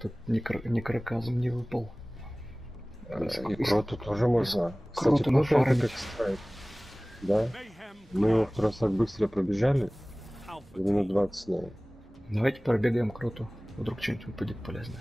Тут некр... некроказм не выпал. Э, И кроту тоже можно. Кстати, Кроту крот это нафармить. как страйк. Да? Мы его в просто так быстро пробежали. Минут 20, наверное. Давайте пробегаем круту. Вдруг что-нибудь выпадет полезное.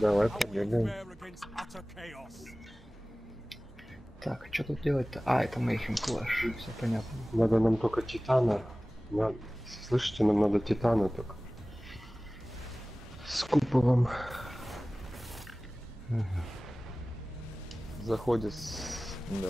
Давай побегаем. Так, что тут делать-то? А, это Mayhem Clash. Все понятно. Надо нам только титана. На- Слышите, нам надо титана только. С куполом. Заходит с... Да.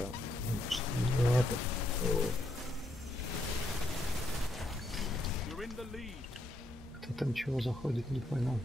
Кто там чего заходит, не понял.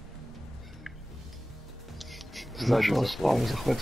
Сзади заходит. спауна заходит.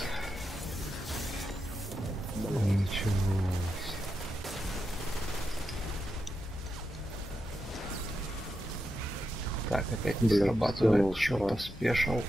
Ничего. Так, опять не Блин, срабатывает. Чертов штраф. спешил.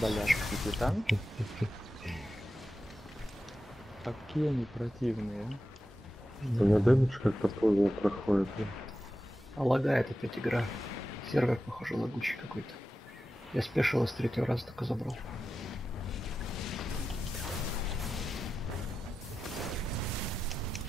Боляшки титан. Какие они противные. а. У меня дэмидж как-то поздно проходит. А лагает опять игра. Сервер, похоже, лагучий какой-то. Я спешил с третьего раза только забрал.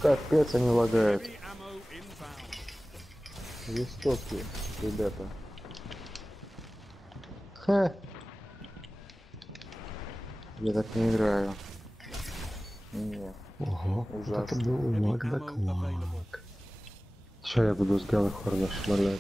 Капец они лагают. Жестокие, ребята. Ха. Я так не играю. Нет. Ого, вот это Ужасно. был лаг да клак. Сейчас я буду с Галахорна шмалять.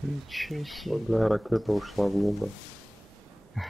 Ничего себе. Да, ракета ушла в небо.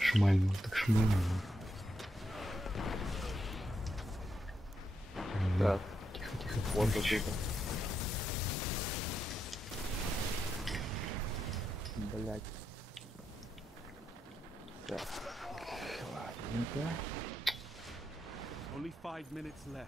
Шмальнул, так шмальнул. Так, Тихо, тихо. вот чё. это. Блять. Так. Ладненько. Only five minutes left.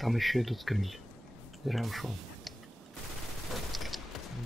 Там еще идут с Камиль. Зря ушел.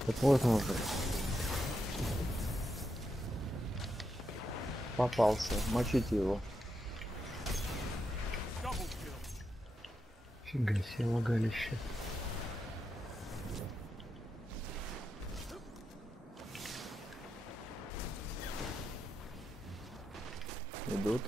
Да поздно уже. Попался. Мочите его. Фига себе лагалище. Идут.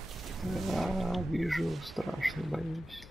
А, вижу, страшно боюсь.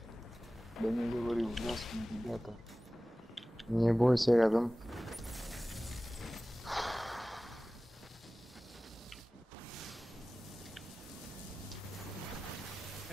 Да не говори, ужасно, ребята. Не бойся рядом.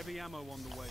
Heavy ammo on the way.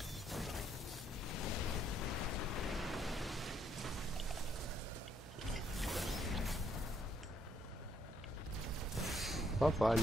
Попали.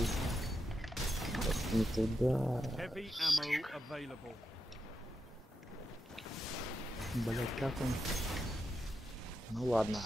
Не туда. Heavy ammo available. Блять, как он? Ну ладно.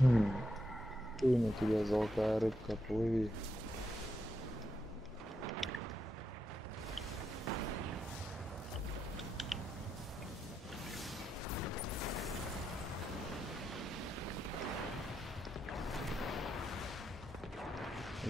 Хм. Ты на тебя золотая рыбка, плыви.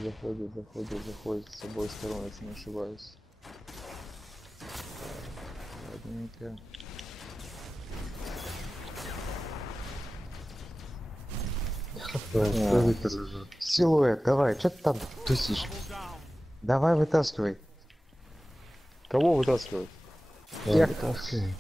Заходит, заходит, заходит с обоих сторон, если не ошибаюсь. Ладненько. А. Силуэт, давай, что ты там тусишь? Давай вытаскивай. Кого вытаскивать? Я вытаскиваю.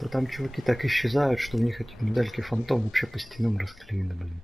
Да там чуваки так исчезают, что у них эти медальки фантом вообще по стенам расклеены, блин.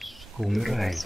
Сука, умирай.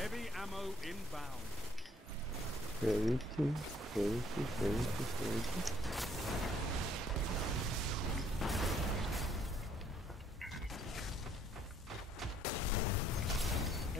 Heavy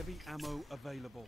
Heavy ammo available.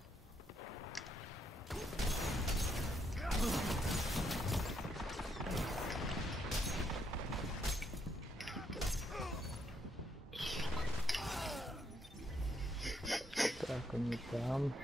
Так, они там.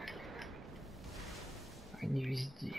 Они везде.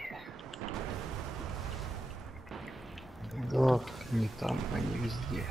Да, не там, они везде.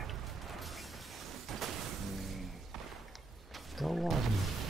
Да ладно.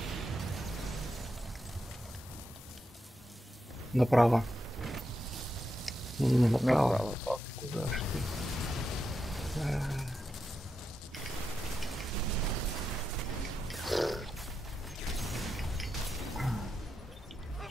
Направо. Не, не, направо. Направо, пап. Куда ж ты? А,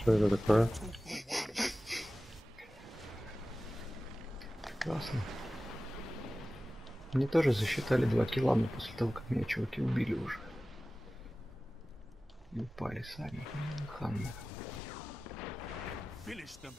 Что это такое? Классно. Мне тоже засчитали два килла, но после того, как меня чуваки убили уже. И упали сами. Ханна. Finish them.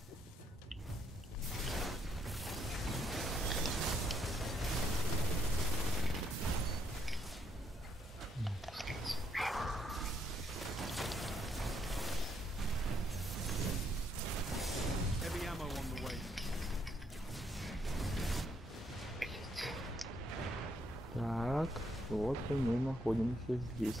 Вот и мы находимся здесь.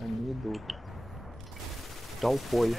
Они идут. Толпой.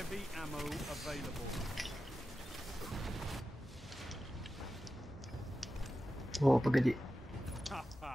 О, погоди.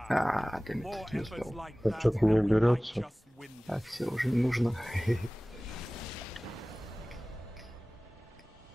А, ты More не efforts успел. like А чё-то не win. Так, все, уже не нужно.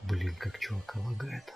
Блин, как чувака лагает.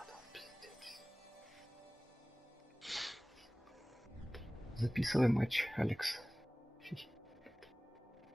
Записывай матч, Алекс.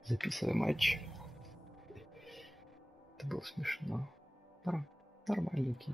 Записывай матч. Это было смешно. Норм- Нормальненький.